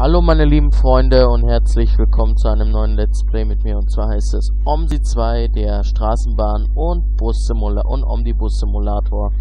Hallo meine lieben Freunde und herzlich willkommen zu einem neuen Let's Play mit mir und zwar heißt es OMSI 2, der Straßenbahn- und Bus-Simulator und Omnibus-Simulator.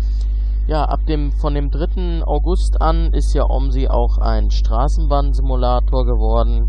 Ja, ab dem von dem 3. August an ist ja OMSI auch ein Straßenbahn-Simulator geworden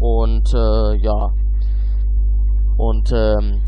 und äh, ja und ähm,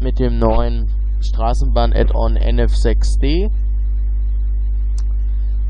mit dem neuen Straßenbahn-Add-on NF6D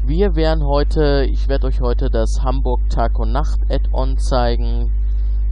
wir werden heute, ich werde euch heute das Hamburg Tag und Nacht Add-on zeigen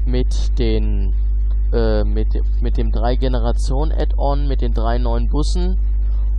mit den äh, mit, mit dem 3 Generation Add-on, mit den drei neuen Bussen.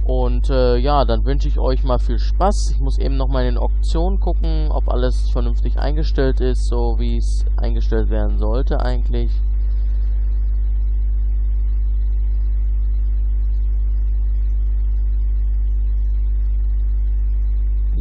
Und äh, ja, dann wünsche ich euch mal viel Spaß. Ich muss eben noch mal in den Auktionen gucken, ob alles vernünftig eingestellt ist, so wie es eingestellt werden sollte eigentlich.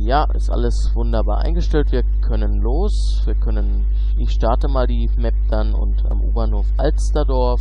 Ja, ist alles wunderbar eingestellt. Wir können los. Wir können. Ich starte mal die Map dann und am U-Bahnhof Alsterdorf.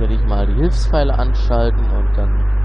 Werde ich mal die Hilfspfeile anschalten und dann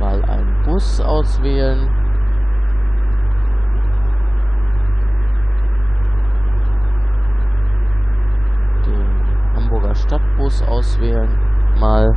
mal einen Bus auswählen. Den Hamburger Stadtbus auswählen. Mal.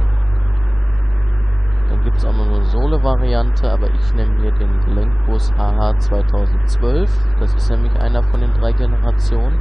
Dann gibt es auch noch eine Sole-Variante, aber ich nehme hier den Gelenkbus HH 2012. Das ist nämlich einer von den drei Generationen.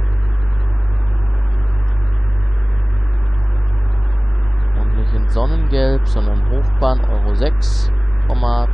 Und nicht in Sonnengelb, sondern Hochbahn Euro 6. Format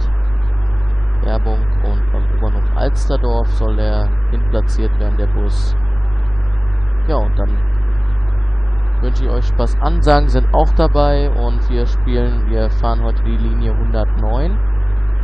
Werbung und beim U-Bahnhof Alsterdorf soll der hinplatziert werden, der Bus. Ja, und dann wünsche ich euch Spaß. Ansagen sind auch dabei und wir spielen, wir fahren heute die Linie 109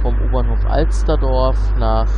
vom U-Bahnhof Alsterdorf nach,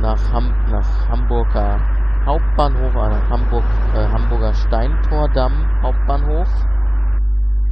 nach, Ham, nach Hamburger Hauptbahnhof, also Hamburg, äh, Hamburger Steintordamm Hauptbahnhof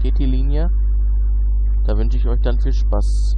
geht die Linie. Da wünsche ich euch dann viel Spaß.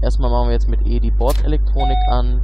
Erstmal machen wir jetzt mit E die Bordelektronik an.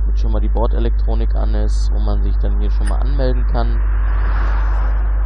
Damit schon mal die Bordelektronik an ist, wo man sich dann hier schon mal anmelden kann.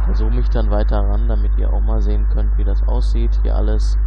Versuche mich dann weiter ran, damit ihr auch mal sehen könnt, wie das aussieht. Hier alles.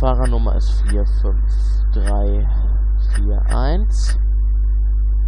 Fahrernummer ist 45341.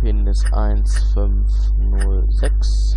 PIN ist 1506.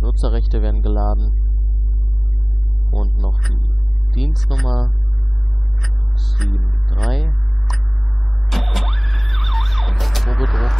Nutzerrechte werden geladen. Und noch die Dienstnummer 73. Probedruck.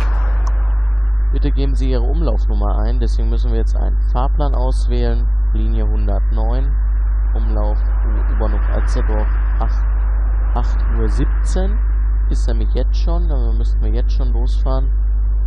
Bitte geben Sie Ihre Umlaufnummer ein, deswegen müssen wir jetzt einen Fahrplan auswählen. Linie 109, Umlauf U-Bahnhof Alsterdorf 8.17 Uhr. Ist nämlich jetzt schon, dann müssten wir jetzt schon losfahren.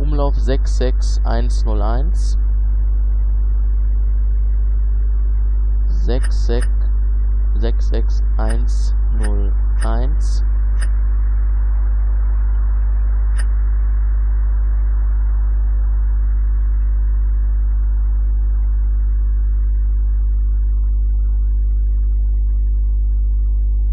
Umlauf 66101. 66101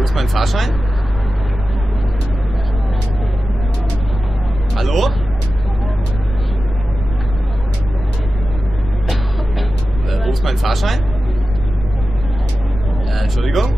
wo ist mein Fahrschein? Hallo? Äh, wo ist mein Fahrschein? Äh, Entschuldigung?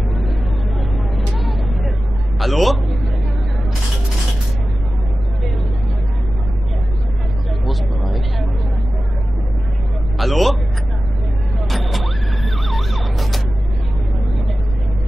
Hallo? Großbereich. Hallo?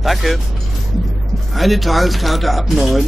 Danke. Eine Tageskarte ab 9.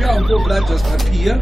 Ja, und wo bleibt das Papier?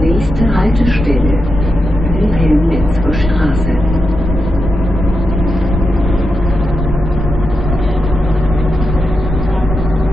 Nächste Haltestelle. Wilhelmnitzwer Straße.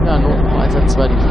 Ja, Notruf 112, die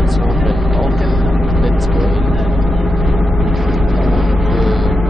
Auch im Let's Play. Und, äh,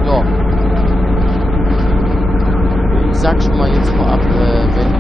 ja. Ich sag schon mal jetzt vorab, äh, wenn,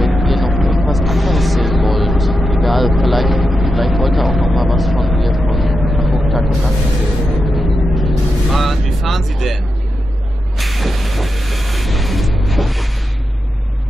wenn ihr noch irgendwas anderes sehen wollt, egal, vielleicht, vielleicht wollt ihr auch noch mal was von mir von Hamburg Tag und Nacht sehen. Mann, wie fahren Sie denn?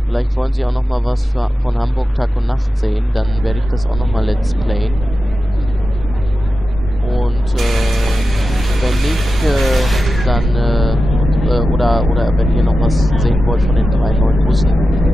Vielleicht wollen Sie auch noch mal was für, von Hamburg Tag und Nacht sehen, dann werde ich das auch noch mal Let's Playen. Und äh, wenn nicht, äh, dann äh, oder oder wenn ihr noch was sehen wollt von den drei neuen Bussen.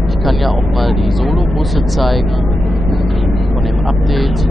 Ich kann ja auch mal die Solo-Busse zeigen von dem Update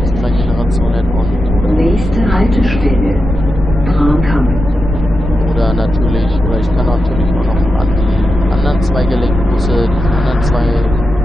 des drei Generation Add-on Nächste Haltestelle. Bramkamp. oder natürlich oder ich kann natürlich auch noch an die anderen zwei Gelenkbusse, die anderen zwei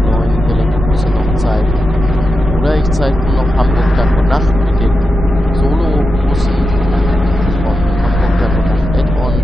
neuen Gelenkbusse noch zeigen. Oder ich zeige nur noch Hamburg Tag und Nacht mit den Solo-Bussen vom Hamburg Nacht Add-on,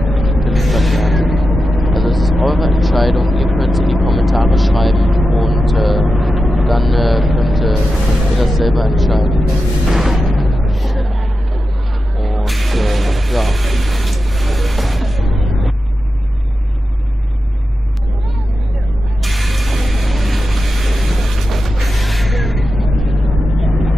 geliefert werden. Also es ist eure Entscheidung, ihr könnt es in die Kommentare schreiben und äh, dann äh, könnt, äh, könnt ihr das selber entscheiden. Und äh, ja.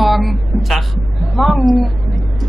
Morgen. Tag. Morgen.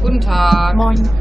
Guten Tag. Moin.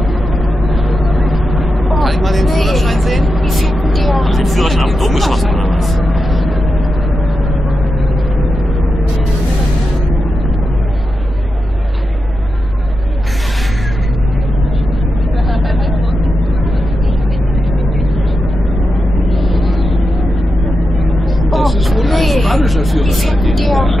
Führerschein. der? haben.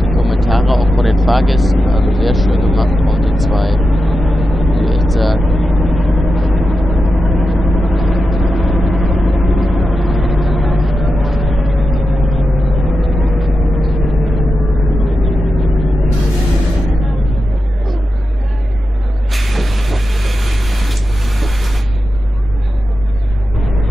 Die Kommentare auch von den Fahrgästen, also sehr schön gemacht von den zwei. Muss ich echt sagen.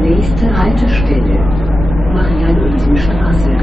Nächste Haltestelle, Marianne-Straße.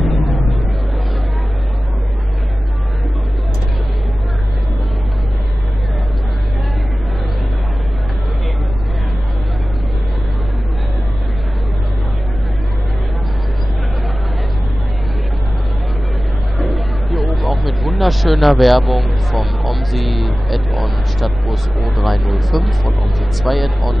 Hier oben auch mit wunderschöner Werbung vom OMSI Add-on Stadtbus O305 und OMSI 2 Add-on.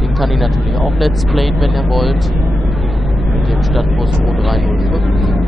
Den kann ich natürlich auch Let's Playen, wenn ihr wollt. Mit dem Stadtbus O305.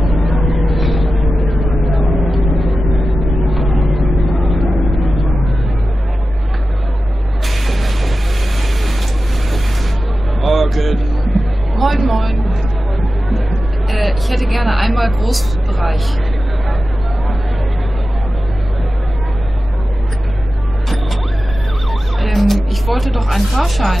Wollte doch einen Fahrschein.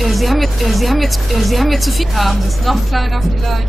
Äh, Sie haben jetzt, äh, Sie haben jetzt, äh, Sie haben jetzt zu viel. Haben Sie es noch kleiner vielleicht?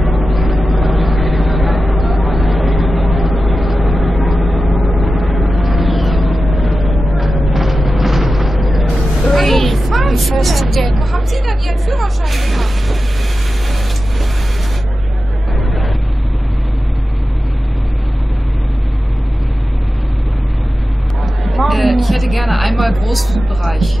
Ich hätte gerne einmal Großfoodbereich.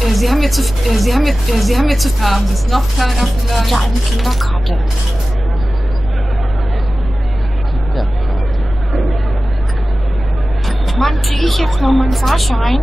Äh, Sie haben mir zu, äh, Sie haben mir, äh, Sie haben mir zu, haben das noch kleiner vielleicht? Ja, eine Kinderkarte. Kinderkarte. Mann, kriege ich jetzt noch meinen Fahrschein?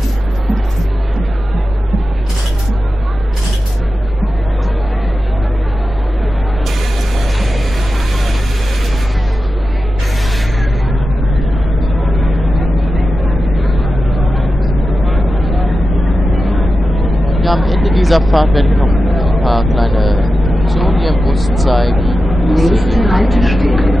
Dieser Fahrt werde ich noch ein paar kleine Funktionen hier im Bus zeigen. Nächste Haltestelle,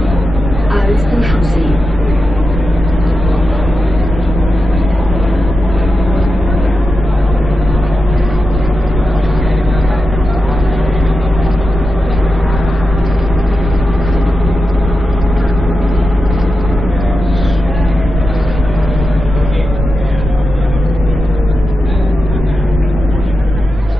Alster Chaussee.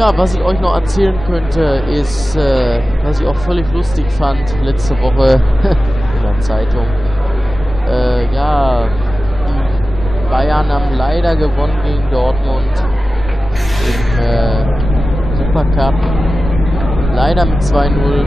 Ja, was ich euch noch erzählen könnte, ist, äh, was ich auch völlig lustig fand letzte Woche in der Zeitung. Äh, ja, die Bayern haben leider gewonnen gegen Dortmund im äh, Supercup. Leider mit 2-0.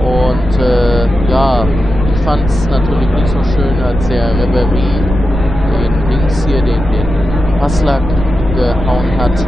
Und äh, ja, ich fand es natürlich nicht so schön, als der Reverie den Dings hier, den, den Passlack gehauen hat.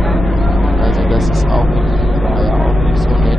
Also das ist auch nicht, war ja auch nicht so nett.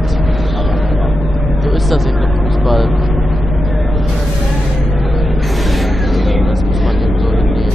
Aber so ist das in dem Fußball. Das muss man eben so hinnehmen.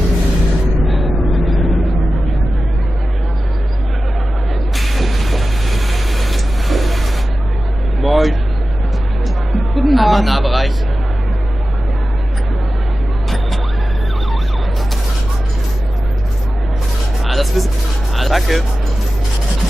Moin. Guten Einmal Morgen. Nahbereich. Ah, das wissen. Ah, danke.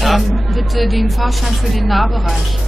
Ähm, bitte den Fahrschein für den Nahbereich.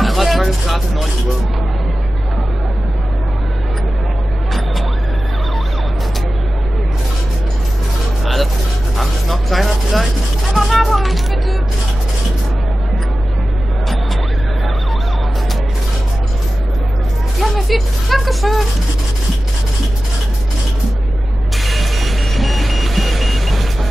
Einmal. Tageskarte 9 Uhr.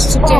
Wie fährst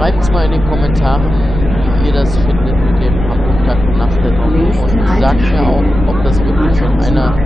Schreibt mal in den Kommentaren, wie ihr das findet mit dem Hamburg Nachtrettung Nächste und sagt mir auch, ob das wirklich schon einer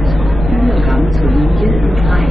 Übergang zur Linie 3.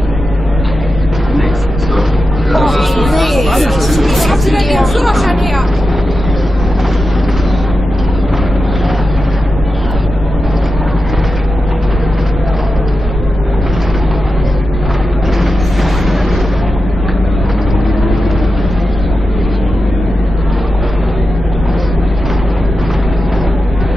Next. Stop, Nee, Wo haben Sie denn Ihren Führerschein her?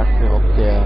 Sagt mir, ob der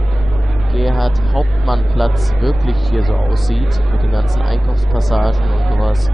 Gerhard Hauptmann-Platz wirklich hier so aussieht, mit den ganzen Einkaufspassagen und sowas.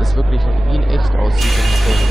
Das wirklich in echt aussieht Film.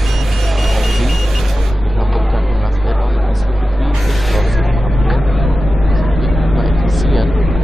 aussieht. In Hamburg dann im Nachtwettung, das wirklich wie in echt aussieht. Das würde mich mal interessieren,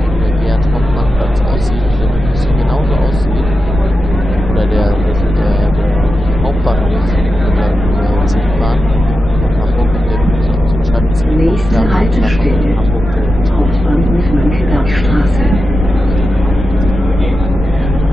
Haltestelle. Hauptbahnhof Mönckebergstraße.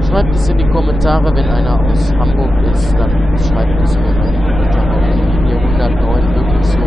Schreibt es in die Kommentare, wenn einer aus Hamburg ist, dann schreibt es mir in die Kommentare, ob die Linie 109 wirklich so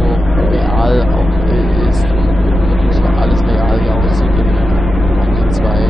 real auch ist und wirklich alles real hier aussieht, ob die zwei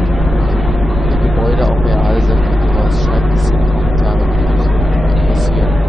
die Gebäude auch real sind und sowas. Schreibt es in die Kommentare, würde mich interessieren.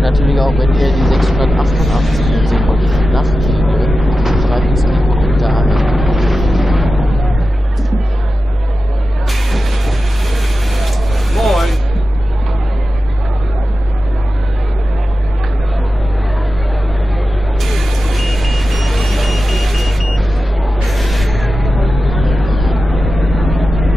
Natürlich auch, wenn ihr die 688 sehen wollt, die Nachtlinie, schreibt es in die Kommentare. Moin.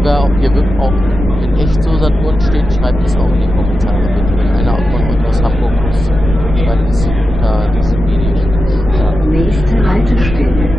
Oder ob ihr wirklich auch in echt so Saturn steht, schreibt es auch in die Kommentare bitte. Wenn einer von euch aus Hamburg ist, schreibt es unter diesem Video. Ja. Nächste Haltestelle.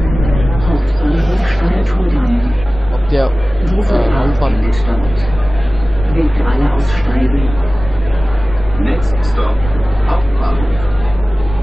Hauptbahnhof Steintunnel. Ob der Diese äh. Bitte alle aussteigen. Next stop, Hauptbahnhof.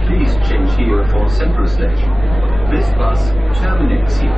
Please change here for Central Station. This bus terminates here.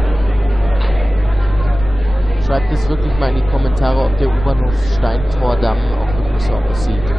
Schreibt es wirklich mal in die Kommentare, ob der U-Bahnhof Steintordamm auch wirklich so aussieht.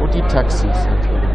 Und die Taxis natürlich.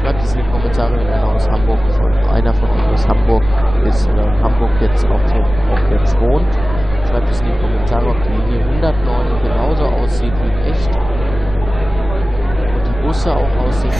Schreibt es in die Kommentare, wenn einer aus Hamburg, von, einer von euch aus Hamburg ist oder in Hamburg jetzt auch, auch jetzt wohnt. Schreibt es in die Kommentare, ob die Linie 109 genauso aussieht wie in echt. Und die Busse auch aussehen.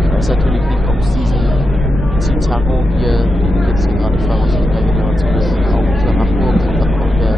Ich weiß natürlich nicht, ob es diesen Citaro hier, den ich jetzt hier gerade fahre, aus der Generation, ist auch für Hamburg und dann kommt der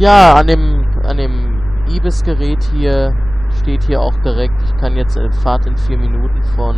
Ja, an dem, an dem Ibis-Gerät hier steht hier auch direkt, ich kann jetzt äh, Fahrt in 4 Minuten von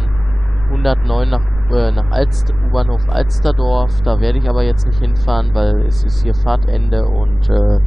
109 nach, äh, nach Alst, U-Bahnhof Alsterdorf. Da werde ich aber jetzt nicht hinfahren, weil es ist hier Fahrtende und äh,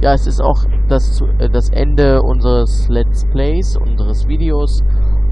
ja, es ist auch das, äh, das Ende unseres Let's Plays, unseres Videos.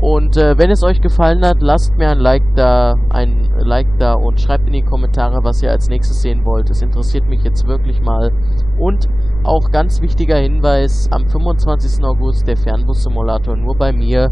Und äh, wenn es euch gefallen hat, lasst mir ein Like da, ein Like da und schreibt in die Kommentare, was ihr als nächstes sehen wollt. Es interessiert mich jetzt wirklich mal. Und auch ganz wichtiger Hinweis, am 25. August der Fernbus-Simulator nur bei mir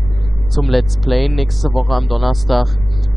zum Let's Play nächste Woche am Donnerstag.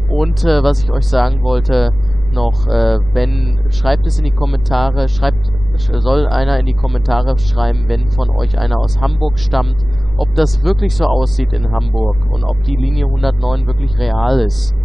Und äh, was ich euch sagen wollte, noch, äh, wenn, schreibt es in die Kommentare, schreibt, soll einer in die Kommentare schreiben, wenn von euch einer aus Hamburg stammt, ob das wirklich so aussieht in Hamburg und ob die Linie 109 wirklich real ist.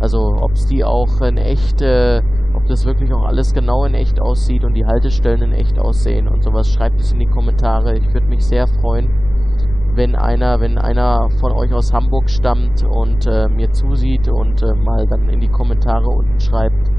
Also ob es die auch in echt, äh, ob das wirklich auch alles genau in echt aussieht und die Haltestellen in echt aussehen und sowas. Schreibt es in die Kommentare. Ich würde mich sehr freuen, wenn einer, wenn einer von euch aus Hamburg stammt und äh, mir zusieht und äh, mal dann in die Kommentare unten schreibt,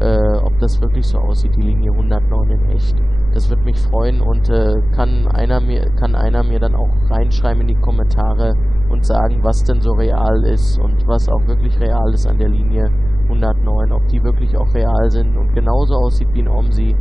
äh, ob das wirklich so aussieht, die Linie 109 in echt. Das würde mich freuen und äh, kann einer mir kann einer mir dann auch reinschreiben in die Kommentare und sagen, was denn so real ist und was auch wirklich real ist an der Linie 109, ob die wirklich auch real sind und genauso aussieht wie in OMSI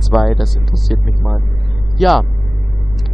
2, das interessiert mich mal. Ja,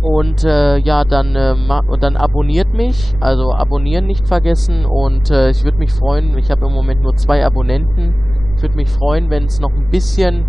und äh, ja, dann, äh, dann abonniert mich, also abonnieren nicht vergessen und äh, ich würde mich freuen, ich habe im Moment nur zwei Abonnenten, ich würde mich freuen, wenn es noch ein bisschen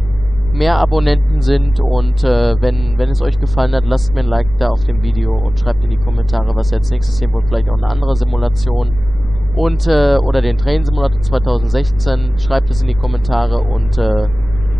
mehr Abonnenten sind und äh, wenn, wenn es euch gefallen hat, lasst mir ein Like da auf dem Video und schreibt in die Kommentare, was ihr als nächstes sehen wollt, vielleicht auch eine andere Simulation und äh, oder den Train Simulator 2016, schreibt es in die Kommentare und äh,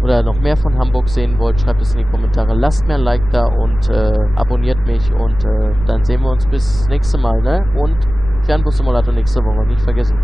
oder noch mehr von Hamburg sehen wollt, schreibt es in die Kommentare, lasst mir ein Like da und äh, abonniert mich und äh, dann sehen wir uns bis nächste Mal, ne? Und Fernbus Simulator nächste Woche, nicht vergessen,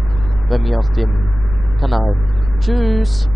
bei mir auf dem Kanal. Tschüss!